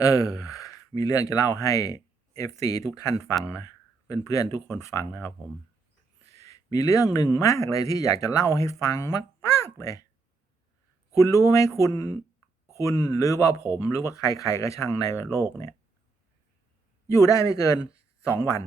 เออ มีเรื่องจะเล่าให้ FC ทุกท่านฟังนะเพื่อนๆทุกคนฟังนะครับผม มีเรื่องหนึ่งมากเลยที่อยากจะเล่าให้ฟังมาก ๆ เลย คุณรู้ไหมคุณ คุณหรือว่าผมหรือว่าใคร ๆ ก็ช่างในโลกเนี่ย อยู่ได้ไม่เกิน2วัน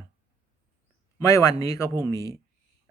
ไม่วันนี้ก็พรุ่งนี้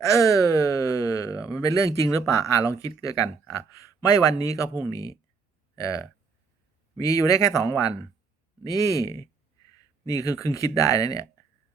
เออ มันเป็นเรื่องจริงหรือเปล่า?อ่าลองคิดด้วยกัน อ่าไม่วันนี้ก็พรุ่งนี้ เออ มีอยู่ได้แค่2วัน นี่ นี่คือคึงคิดได้นะเนี่ย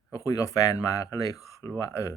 ก็คุยกับแฟนมาก็เลยรู้ว่า เออ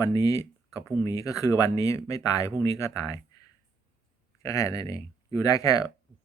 วันนี้กับพรุ่งนี้ก็คือวันนี้ไม่ตายพรุ่งนี้ก็ตายก็แค่นั้นเอง อยู่ได้แค่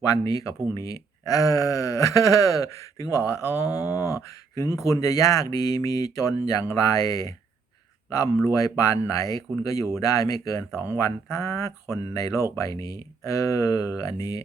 วันนี้กับพรุ่งนี้ เออ ถึงบอกว่าอ๋อถึงคุณจะยากดีมีจนอย่างไร ร่ำรวยปานไหน คุณก็อยู่ได้ไม่เกิน2วันสักคนในโลกใบนี้ เออ อันนี้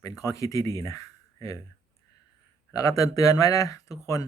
เป็นข้อคิดที่ดีนะ เออแล้วก็เตือนๆไว้นะทุกคน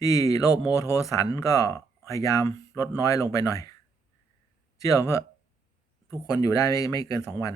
ที่โลภโมโทสันก็พยายามลดน้อยลงไปหน่อย เชื่อผมเถอทุกคนอยู่ได้ไม่ไม่เกิน2วัน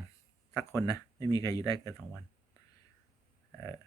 สักคนนะไม่มีใครอยู่ได้เกิน2วัน เออ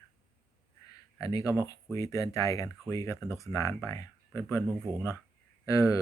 อันนี้ก็มาคุยเตือนใจกันคุยกันสนุกสนานไป เพื่อนๆฝูงเนาะเออ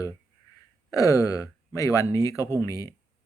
เออ ไม่วันนี้ก็พรุ่งนี้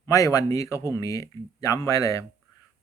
ไม่วันนี้ก็พรุ่งนี้ ย้ำไว้เลย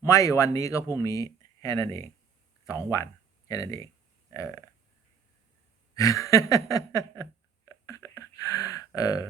ไม่วันนี้ก็พรุ่งนี้แค่นั้นเอง สองวันแค่นั้นเอง เออ เออ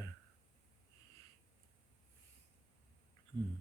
อืม